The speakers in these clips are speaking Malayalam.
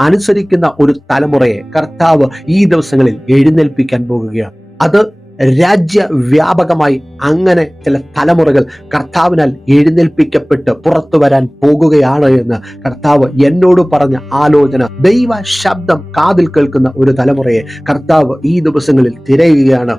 അനുസരിക്കുന്ന ഒരു തലമുറയെ കർത്താവ് ഈ ദിവസങ്ങളിൽ എഴുന്നേൽപ്പിക്കാൻ പോകുകയാണ്. അത് രാജ്യവ്യാപകമായി അങ്ങനെ ചില തലമുറകൾ കർത്താവിനാൽ എഴുന്നേൽപ്പിക്കപ്പെട്ട് പുറത്തു വരാൻ പോകുകയാണ് എന്ന് കർത്താവ് എന്നോട് പറഞ്ഞ ആലോചന ദൈവ ശബ്ദം കാതിൽ കേൾക്കുന്ന ഒരു തലമുറയെ കർത്താവ് ഈ ദിവസങ്ങളിൽ തിരയുകയാണ്.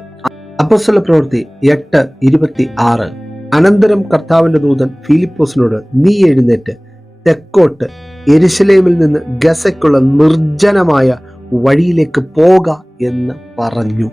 അപ്പസ്വല പ്രവൃത്തി എട്ട് ഇരുപത്തി ആറ് അനന്തരം കർത്താവിന്റെ ദൂതൻ ഫിലിപ്പോസിനോട് നീ എഴുന്നേറ്റ് തെക്കോട്ട് എരുശലേമിൽ നിന്ന് ഗസയ്ക്കുള്ള നിർജനമായ വഴിയിലേക്ക് പോക എന്ന് പറഞ്ഞു.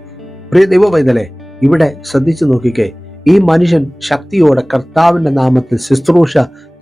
പ്രിയ ദൈവ പൈതലെ ഇവിടെ ശ്രദ്ധിച്ചു നോക്കിക്കേ. ഈ മനുഷ്യൻ ശക്തിയോടെ കർത്താവിന്റെ നാമത്തിൽ ശുശ്രൂഷ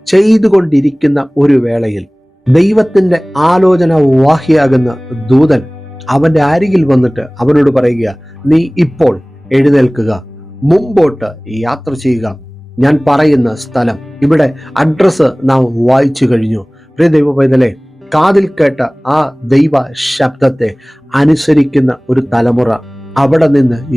ചെയ്തുകൊണ്ടിരിക്കുന്ന ഒരു വേളയിൽ ദൈവത്തിന്റെ ആലോചന വാഹിയാകുന്ന ദൂതൻ അവന്റെ അരികിൽ വന്നിട്ട് അവനോട് പറയുക നീ ഇപ്പോൾ എഴുന്നേൽക്കുക. മുമ്പോട്ട് യാത്ര ചെയ്യുക. ഞാൻ പറയുന്ന സ്ഥലം. ഇവിടെ അഡ്രസ് നാം വായിച്ചു കഴിഞ്ഞു. പ്രിയ ദൈവ പൈതലെ കാതിൽ കേട്ട ആ ദൈവ ശബ്ദത്തെ അനുസരിക്കുന്ന ഒരു തലമുറ അവിടെ നിന്ന്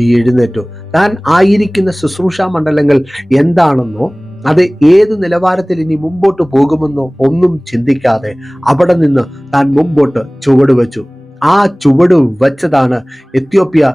എഴുന്നേറ്റു. താൻ ആയിരിക്കുന്ന ശുശ്രൂഷ മണ്ഡലങ്ങൾ എന്താണെന്നോ അത് ഏത് നിലവാരത്തിൽ ഇനി മുമ്പോട്ട് പോകുമെന്നോ ഒന്നും ചിന്തിക്കാതെ അവിടെ നിന്ന് താൻ മുമ്പോട്ട് ചുവട് വെച്ചു. ആ ചുവട് വെച്ചതാണ് എത്യോപ്യ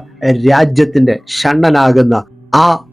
രാജ്യത്തിന്റെ ഷണ്ണനാകുന്ന ആ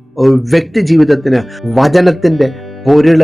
വ്യക്തി ജീവിതത്തിന് വചനത്തിന്റെ പൊരുൾ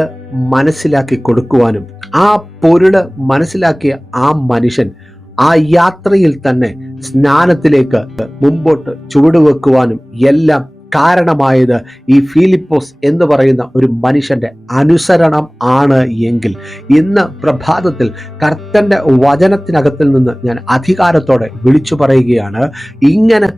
മനസ്സിലാക്കി കൊടുക്കുവാനും ആ പൊരുൾ മനസ്സിലാക്കിയ ആ മനുഷ്യൻ ആ യാത്രയിൽ തന്നെ സ്നാനത്തിലേക്ക് മുമ്പോട്ട് ചുവടുവെക്കുവാനും എല്ലാം കാരണമായത് ഈ ഫിലിപ്പോസ് എന്ന് പറയുന്ന ഒരു മനുഷ്യന്റെ അനുസരണം ആണ് എങ്കിൽ. ഇന്ന് പ്രഭാതത്തിൽ കർത്തന്റെ വചനത്തിനകത്തിൽ നിന്ന് ഞാൻ അധികാരത്തോടെ വിളിച്ചു പറയുകയാണ്. ഇങ്ങനെ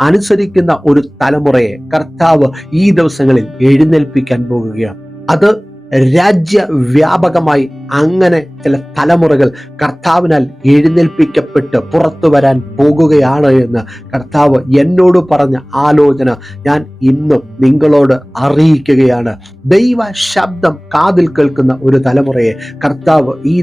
അനുസരിക്കുന്ന ഒരു തലമുറയെ കർത്താവ് ഈ ദിവസങ്ങളിൽ എഴുന്നേൽപ്പിക്കാൻ പോകുകയാണ്. അത് രാജ്യവ്യാപകമായി അങ്ങനെ ചില തലമുറകൾ കർത്താവിനാൽ എഴുന്നേൽപ്പിക്കപ്പെട്ട് പുറത്തു വരാൻ പോകുകയാണ് എന്ന് കർത്താവ് എന്നോട് പറഞ്ഞ ആലോചന ഞാൻ ഇന്നും നിങ്ങളോട് അറിയിക്കുകയാണ്. ദൈവ ശബ്ദം കാതിൽ കേൾക്കുന്ന ഒരു തലമുറയെ കർത്താവ് ഈ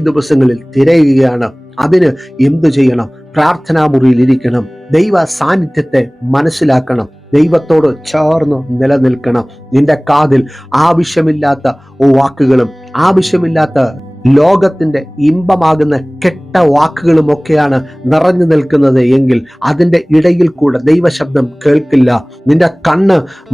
ദിവസങ്ങളിൽ തിരയുകയാണ്. അതിന് എന്തു ചെയ്യണം? പ്രാർത്ഥനാ മുറിയിൽ ഇരിക്കണം. ദൈവ സാന്നിധ്യത്തെ മനസ്സിലാക്കണം. ദൈവത്തോട് ചേർന്ന് നിലനിൽക്കണം. നിന്റെ കാതിൽ ആവശ്യമില്ലാത്ത വാക്കുകളും ആവശ്യമില്ലാത്ത ലോകത്തിന്റെ ഇമ്പമാകുന്ന കെട്ട വാക്കുകളുമൊക്കെയാണ് നിറഞ്ഞു നിൽക്കുന്നത് എങ്കിൽ അതിന്റെ ഇടയിൽ കൂടെ ദൈവശബ്ദം കേൾക്കില്ല. നിന്റെ കണ്ണ്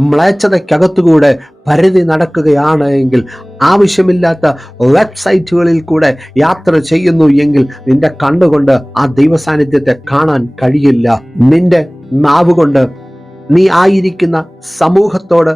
മ്ലേച്ഛതയ്ക്കകത്തുകൂടെ പരിധി നടക്കുകയാണ് എങ്കിൽ ആവശ്യമില്ലാത്ത വെബ്സൈറ്റുകളിൽ കൂടെ യാത്ര ചെയ്യുന്നു എങ്കിൽ നിന്റെ കണ്ണുകൊണ്ട് ആ ദൈവസാന്നിധ്യത്തെ കാണാൻ കഴിയില്ല. നിന്റെ നാവ് കൊണ്ട് നീ ആയിരിക്കുന്ന സമൂഹത്തോട്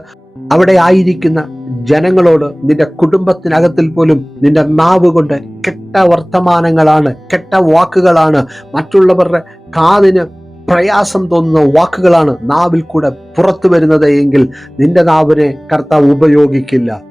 അവിടെ ആയിരിക്കുന്ന ജനങ്ങളോട് നിന്റെ കുടുംബത്തിനകത്തിൽ പോലും നിന്റെ നാവ് കൊണ്ട് കെട്ട വർത്തമാനങ്ങളാണ് കെട്ട വാക്കുകളാണ് മറ്റുള്ളവരുടെ കാതിന് പ്രയാസം തോന്നുന്ന വാക്കുകളാണ് നാവിൽ കൂടെ പുറത്തു വരുന്നത് എങ്കിൽ നിന്റെ നാവിനെ കർത്താവ് ഉപയോഗിക്കില്ല.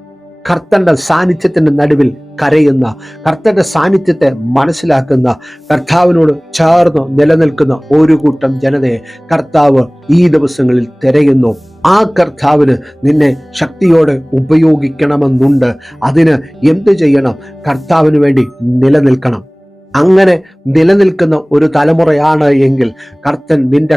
കർത്തന്റെ സാന്നിധ്യത്തിന്റെ നടുവിൽ കരയുന്ന കർത്തന്റെ സാന്നിധ്യത്തെ മനസ്സിലാക്കുന്ന കർത്താവിനോട് ചേർന്ന് നിലനിൽക്കുന്ന ഒരു കൂട്ടം ജനതയെ കർത്താവ് ഈ ദിവസങ്ങളിൽ തിരയുന്നു. ആ കർത്താവിന് നിന്നെ ശക്തിയോടെ ഉപയോഗിക്കണമെന്നുണ്ട്. അതിന് എന്ത് ചെയ്യണം? കർത്താവിന് വേണ്ടി നിലനിൽക്കണം. അങ്ങനെ നിലനിൽക്കുന്ന ഒരു തലമുറയാണ് എങ്കിൽ കർത്തൻ നിന്റെ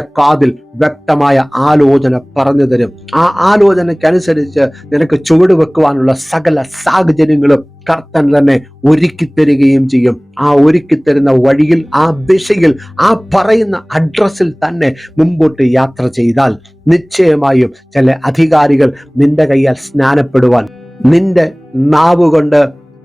കാതിൽ വ്യക്തമായ ആലോചന പറഞ്ഞു തരും. ആ ആലോചനയ്ക്കനുസരിച്ച് നിനക്ക് ചുവട് വെക്കുവാനുള്ള സകല സാഹചര്യങ്ങളും കർത്തൻ തന്നെ ഒരുക്കി തരികയും ചെയ്യും. ആ ഒരുക്കി തരുന്ന വഴിയിൽ ആ ദിശയിൽ ആ പറയുന്ന അഡ്രസ്സിൽ തന്നെ മുമ്പോട്ട് യാത്ര ചെയ്താൽ നിശ്ചയമായും ചില അധികാരികൾ നിന്റെ കയ്യാൽ സ്നാനപ്പെടുവാൻ നിന്റെ നാവ്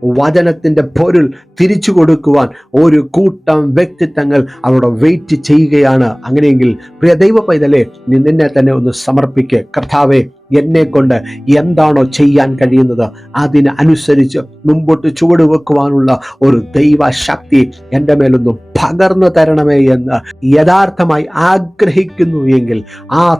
കൊണ്ട് വചനത്തിന്റെ പൊരുൾ തിരിച്ചു കൊടുക്കുവാൻ ഒരു കൂട്ടം വ്യക്തിത്വങ്ങൾ അവിടെ വെയിറ്റ് ചെയ്യുകയാണ്. അങ്ങനെയെങ്കിൽ പ്രിയ ദൈവ പൈതലെ നിന്നെ തന്നെ ഒന്ന് സമർപ്പിക്ക്. കർത്താവെ എന്നെ കൊണ്ട് എന്താണോ ചെയ്യാൻ കഴിയുന്നത് അതിനനുസരിച്ച് മുമ്പോട്ട് ചുവട് വെക്കുവാനുള്ള ഒരു ദൈവശക്തി എന്റെ മേലൊന്ന് പകർന്നു തരണമേ എന്ന് യഥാർത്ഥമായി ആഗ്രഹിക്കുന്നു എങ്കിൽ ആ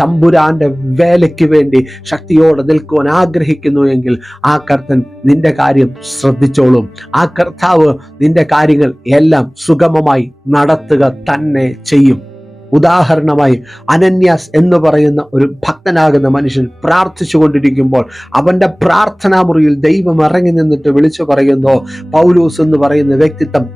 തമ്പുരാന്റെ വേലയ്ക്ക് വേണ്ടി ശക്തിയോടെ നിൽക്കുവാൻ ആഗ്രഹിക്കുന്നു എങ്കിൽ ആ കർത്തൻ നിന്റെ കാര്യം ശ്രദ്ധിച്ചോളും. ആ കർത്താവ് നിന്റെ കാര്യങ്ങൾ എല്ലാം സുഗമമായി നടത്തുക തന്നെ ചെയ്യും. ഉദാഹരണമായി അനന്യാസ് എന്ന് പറയുന്ന ഒരു ഭക്തനാകുന്ന മനുഷ്യൻ പ്രാർത്ഥിച്ചു കൊണ്ടിരിക്കുമ്പോൾ അവന്റെ പ്രാർത്ഥനാ മുറിയിൽ ദൈവം ഇറങ്ങി നിന്നിട്ട് വിളിച്ചു പറയുന്നു പൗലൂസ് എന്ന് പറയുന്ന വ്യക്തിത്വം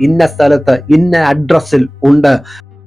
ഇന്ന സ്ഥലത്ത് ഇന്ന അഡ്രസ്സിൽ ഉണ്ട്.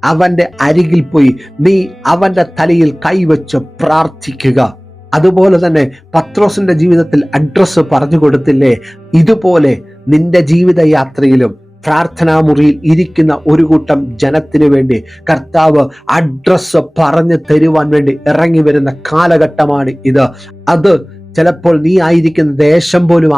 അവന്റെ അരികിൽ പോയി നീ അവന്റെ തലയിൽ കൈവച്ച് പ്രാർത്ഥിക്കുക. അതുപോലെ തന്നെ പത്രോസിന്റെ ജീവിതത്തിൽ അഡ്രസ്സ് പറഞ്ഞു കൊടുത്തില്ലേ? ഇതുപോലെ നിന്റെ ജീവിത യാത്രയിലും പ്രാർത്ഥനാ മുറിയിൽ ഇരിക്കുന്ന ഒരു കൂട്ടം ജനത്തിന് വേണ്ടി കർത്താവ് അഡ്രസ്സ് പറഞ്ഞു തരുവാൻ വേണ്ടി ഇറങ്ങി വരുന്ന കാലഘട്ടമാണ് ഇത്. അത് ചിലപ്പോൾ നീ ആയിരിക്കുന്ന ദേശം പോലും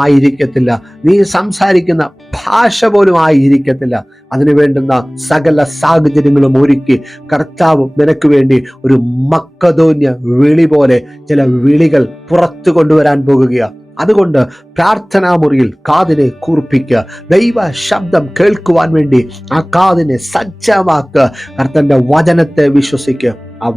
ആയിരിക്കത്തില്ല. നീ സംസാരിക്കുന്ന ഭാഷ പോലും ആയിരിക്കത്തില്ല. അതിനു വേണ്ടുന്ന സകല സാഹചര്യങ്ങളും ഒരുക്കി കർത്താവ് നിനക്ക് വേണ്ടി ഒരു മക്കതോന്യ വിളി പോലെ ചില വിളികൾ പുറത്തു കൊണ്ടുവരാൻ പോകുകയാണ്. അതുകൊണ്ട് പ്രാർത്ഥനാ മുറിയിൽ കാതിനെ കൂർപ്പിക്കുക ദൈവ ശബ്ദം കേൾക്കുവാൻ വേണ്ടി ആ കാതിനെ സജ്ജമാക്കുക കർത്തന്റെ വചനത്തെ വിശ്വസിക്കുക. ആ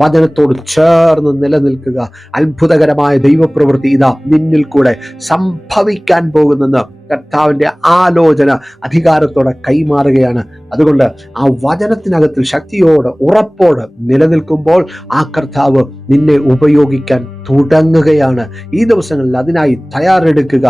വചനത്തോട് ചേർന്ന് നിലനിൽക്കുക. അത്ഭുതകരമായ ദൈവപ്രവൃത്തി ഇതാ നിന്നിൽ കൂടെ സംഭവിക്കാൻ പോകുന്നെന്ന് കർത്താവിന്റെ ആലോചന അധികാരത്തോടെ കൈമാറുകയാണ്. അതുകൊണ്ട് ആ വചനത്തിനകത്തിൽ ശക്തിയോട് ഉറപ്പോട് നിലനിൽക്കുമ്പോൾ ആ കർത്താവ് നിന്നെ ഉപയോഗിക്കാൻ തുടങ്ങുകയാണ്. ഈ ദിവസങ്ങളിൽ അതിനായി തയ്യാറെടുക്കുക.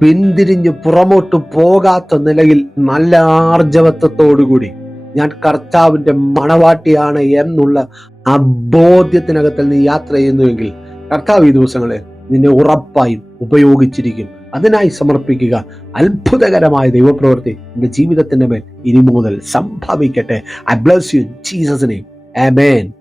പിന്തിരിഞ്ഞ് പുറമോട്ട് പോകാത്ത നിലയിൽ നല്ല ആർജവത്വത്തോടുകൂടി ഞാൻ കർത്താവിന്റെ മണവാട്ടിയാണ് എന്നുള്ള ആ ബോധ്യത്തിനകത്തിൽ നീ യാത്ര ചെയ്യുന്നുവെങ്കിൽ കർത്താവ് ഈ ദിവസങ്ങളെ നിന്നെ ഉറപ്പായും ഉപയോഗിച്ചിരിക്കും. അതിനായി സമർപ്പിക്കുക. അത്ഭുതകരമായ ദൈവപ്രവൃത്തി നിന്റെ ജീവിതത്തിന്റെ മേൽ ഇനി മുതൽ സംഭവിക്കട്ടെ. ഐ ബ്ലസ് യു ജീസസ് ആ ആമേൻ